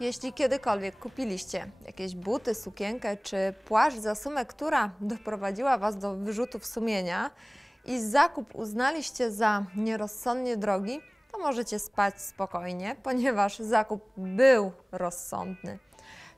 Jeśli kiedykolwiek kupiliście jakieś buty, sukienkę czy płaszcz za sumę, która doprowadziła Was do wyrzutów sumienia i zakup uznaliście za nierozsądnie drogi, to możecie spać spokojnie, ponieważ zakup był rozsądny.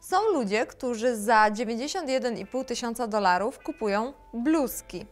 Są ludzie, którzy za 91,5 tysiąca dolarów kupują bluzki,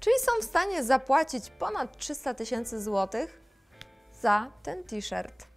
czyli są w stanie zapłacić ponad 300 tysięcy złotych za ten t-shirt.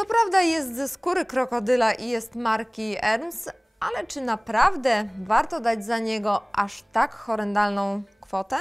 Co prawda jest ze skóry krokodyla i jest marki Erms, ale czy naprawdę warto dać za niego aż tak horrendalną kwotę?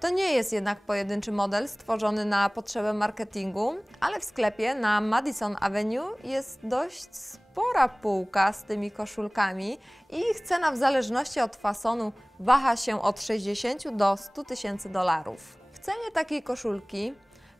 To nie jest jednak pojedynczy model stworzony na potrzebę marketingu, ale w sklepie na Madison Avenue jest dość spora półka z tymi koszulkami i ich cena w zależności od fasonu waha się od 60 do 100 tysięcy dolarów. W cenie takiej koszulki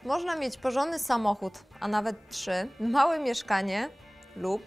można mieć porządny samochód, a nawet trzy, małe mieszkanie lub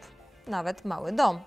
nawet mały dom.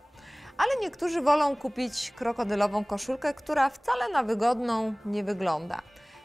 Ale niektórzy wolą kupić krokodylową koszulkę, która wcale na wygodną nie wygląda.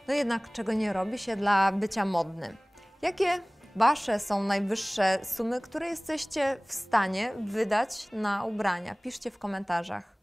No jednak czego nie robi się dla bycia modnym? Jakie Wasze są najwyższe sumy, które jesteście w stanie wydać na ubrania? Piszcie w komentarzach.